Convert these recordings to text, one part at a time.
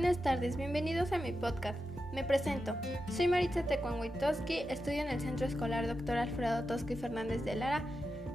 Buenas tardes, bienvenidos a mi podcast. Me presento. Soy Maritza Tecuanguitoski, estudio en el Centro Escolar Dr. Alfredo Tosqui Fernández de Lara,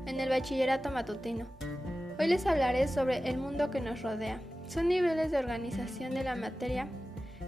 en el Bachillerato Matutino. Hoy les hablaré sobre el mundo que nos rodea. Son niveles de organización de la materia,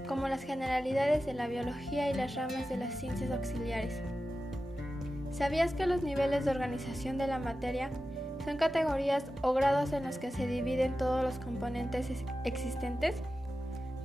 como las generalidades de la biología y las ramas de las ciencias auxiliares. ¿Sabías que los niveles de organización de la materia son categorías o grados en los que se dividen todos los componentes existentes,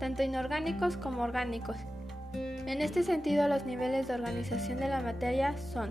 tanto inorgánicos como orgánicos? En este sentido, los niveles de organización de la materia son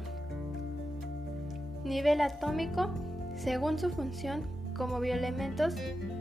nivel atómico, según su función como bioelementos,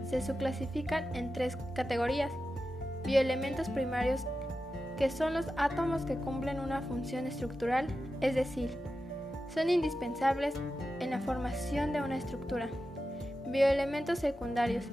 se subclasifican en tres categorías. Bioelementos primarios, que son los átomos que cumplen una función estructural, es decir, son indispensables en la formación de una estructura. Bioelementos secundarios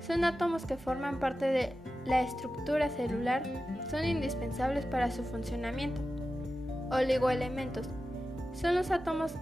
son átomos que forman parte de la estructura celular, son indispensables para su funcionamiento. Oligoelementos son los átomos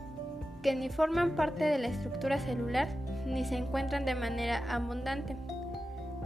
que ni forman parte de la estructura celular ni se encuentran de manera abundante.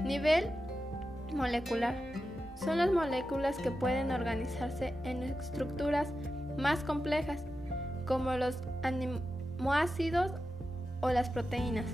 Nivel molecular son las moléculas que pueden organizarse en estructuras más complejas como los aminoácidos o las proteínas.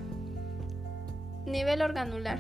Nivel organular.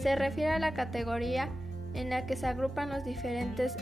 Se refiere a la categoría en la que se agrupan los diferentes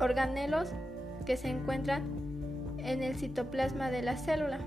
organelos que se encuentran en el citoplasma de la célula.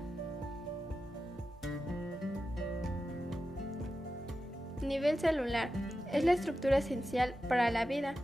Nivel celular. Es la estructura esencial para la vida.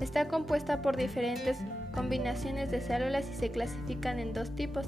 Está compuesta por diferentes combinaciones de células y se clasifican en dos tipos.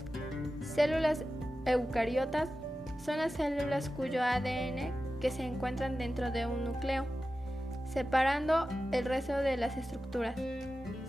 Células eucariotas son las células cuyo ADN que se encuentran dentro de un núcleo, separando el resto de las estructuras.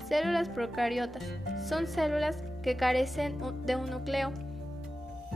Células procariotas son células que carecen de un núcleo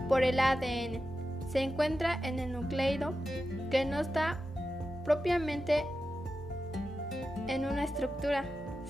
por el ADN. Se encuentra en el nucleido que no está propiamente en una estructura,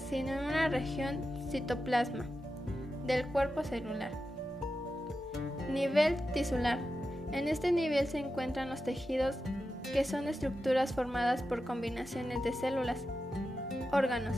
sino en una región citoplasma del cuerpo celular. Nivel tisular. En este nivel se encuentran los tejidos que son estructuras formadas por combinaciones de células. Órganos.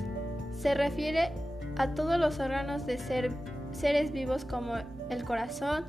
Se refiere a todos los órganos de seres vivos como el corazón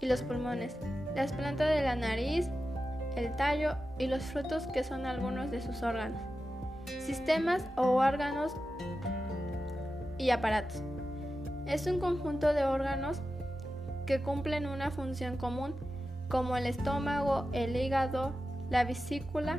y los pulmones, las plantas de la nariz, el tallo y los frutos que son algunos de sus órganos. Sistemas o órganos y aparatos. Es un conjunto de órganos que cumplen una función común, como el estómago, el hígado, la vesícula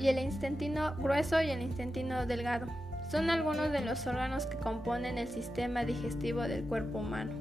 y el intestino grueso y el intestino delgado. Son algunos de los órganos que componen el sistema digestivo del cuerpo humano.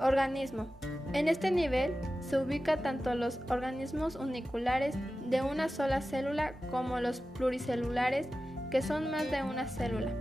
Organismo. En este nivel se ubica tanto los organismos uniculares de una sola célula como los pluricelulares que son más de una célula.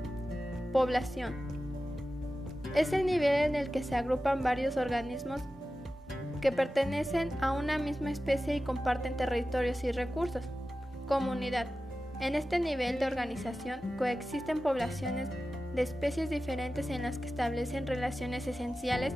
Población. Es el nivel en el que se agrupan varios organismos que pertenecen a una misma especie y comparten territorios y recursos. Comunidad. En este nivel de organización coexisten poblaciones de especies diferentes en las que establecen relaciones esenciales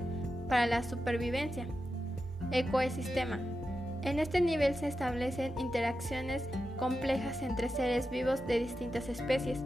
para la supervivencia. Ecosistema. En este nivel se establecen interacciones complejas entre seres vivos de distintas especies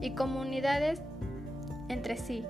y comunidades entre sí,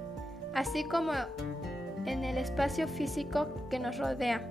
así como el espacio físico que nos rodea.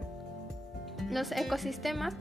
Los ecosistemas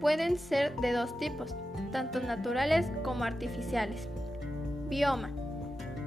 pueden ser de dos tipos, tanto naturales como artificiales. Bioma.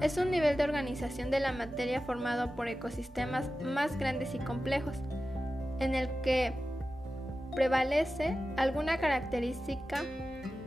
Es un nivel de organización de la materia formado por ecosistemas más grandes y complejos, en el que prevalece alguna característica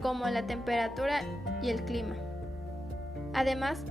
como la temperatura y el clima. Además,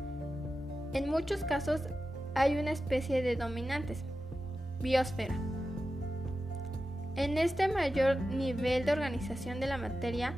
en muchos casos hay una especie de dominantes, biosfera. En este mayor nivel de organización de la materia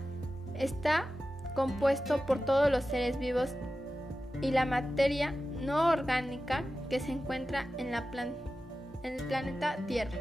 está compuesto por todos los seres vivos y la materia no orgánica que se encuentra en, la el planeta Tierra.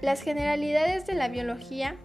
Las generalidades de la biología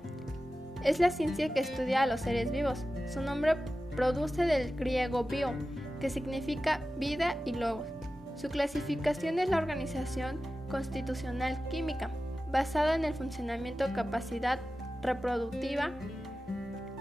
es la ciencia que estudia a los seres vivos. Su nombre produce del griego bio, que significa vida y logos. Su clasificación es la organización constitucional química, basada en el funcionamiento, capacidad reproductiva.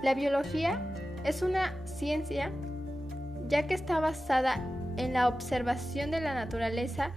La biología es una ciencia ya que está basada en la observación de la naturaleza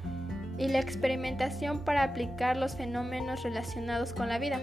y la experimentación para aplicar los fenómenos relacionados con la vida.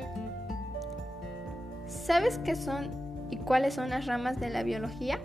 ¿Sabes qué son y cuáles son las ramas de la biología?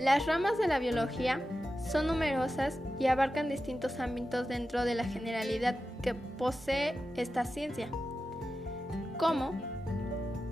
Las ramas de la biología son numerosas y abarcan distintos ámbitos dentro de la generalidad que posee esta ciencia, como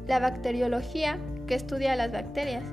la bacteriología, que estudia las bacterias,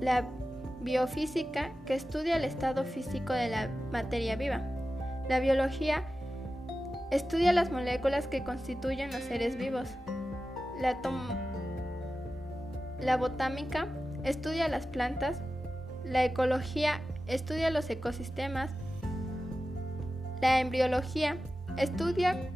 la biofísica, que estudia el estado físico de la materia viva, la biología estudia las moléculas que constituyen los seres vivos, la, la botánica estudia las plantas, la ecología estudia los ecosistemas, la embriología estudia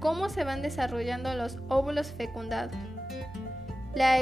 cómo se van desarrollando los óvulos fecundados. La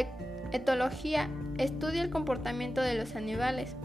etología estudia el comportamiento de los animales.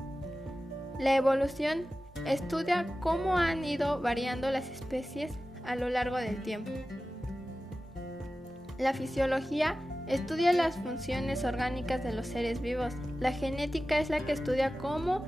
La evolución estudia cómo han ido variando las especies a lo largo del tiempo. La fisiología estudia las funciones orgánicas de los seres vivos. La genética es la que estudia cómo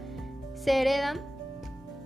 se heredan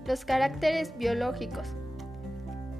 los caracteres biológicos.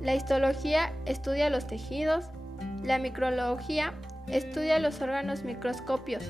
La histología estudia los tejidos. La micrología estudia los órganos microscopios.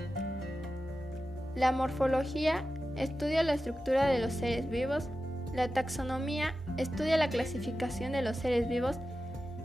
La morfología estudia la estructura de los seres vivos. La taxonomía estudia la clasificación de los seres vivos.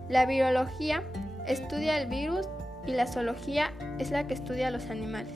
La virología estudia el virus y la zoología es la que estudia los animales.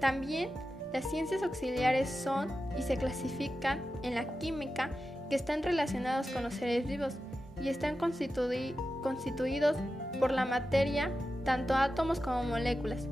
También las ciencias auxiliares son y se clasifican en la química que están relacionados con los seres vivos y están constituidos por la materia, tanto átomos como moléculas.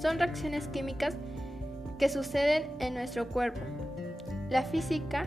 Son reacciones químicas que suceden en nuestro cuerpo. La física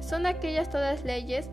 son aquellas todas leyes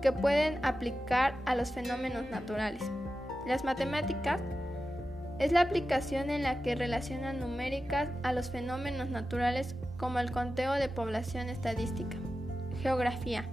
que pueden aplicar a los fenómenos naturales. Las matemáticas es la aplicación en la que relacionan numéricas a los fenómenos naturales como el conteo de población estadística. Geografía.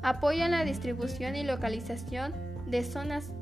Apoya la distribución y localización de zonas,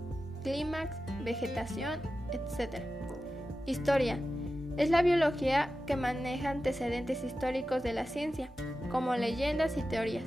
clímax, vegetación, etc. Historia. Es la biología que maneja antecedentes históricos de la ciencia, como leyendas y teorías.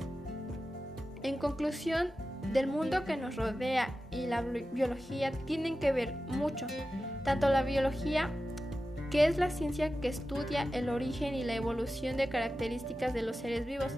En conclusión, del mundo que nos rodea y la biología tienen que ver mucho, tanto la biología, que es la ciencia que estudia el origen y la evolución de características de los seres vivos,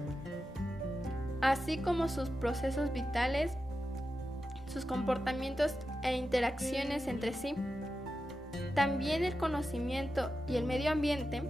así como sus procesos vitales, sus comportamientos e interacciones entre sí. También el conocimiento y el medio ambiente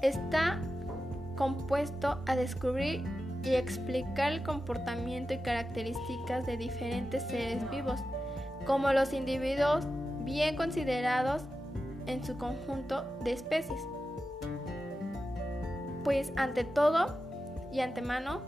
está compuesto a descubrir y explicar el comportamiento y características de diferentes seres vivos, como los individuos bien considerados en su conjunto de especies. Pues ante todo y antemano,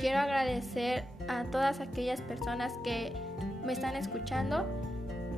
quiero agradecer a todas aquellas personas que me están escuchando.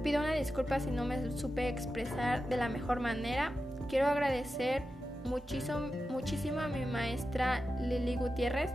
Pido una disculpa si no me supe expresar de la mejor manera. Quiero agradecer muchísimo, muchísimo a mi maestra Lili Gutiérrez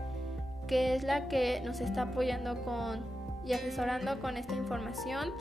que es la que nos está apoyando con y asesorando con esta información.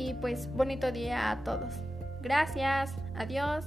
Y pues bonito día a todos. Gracias, adiós.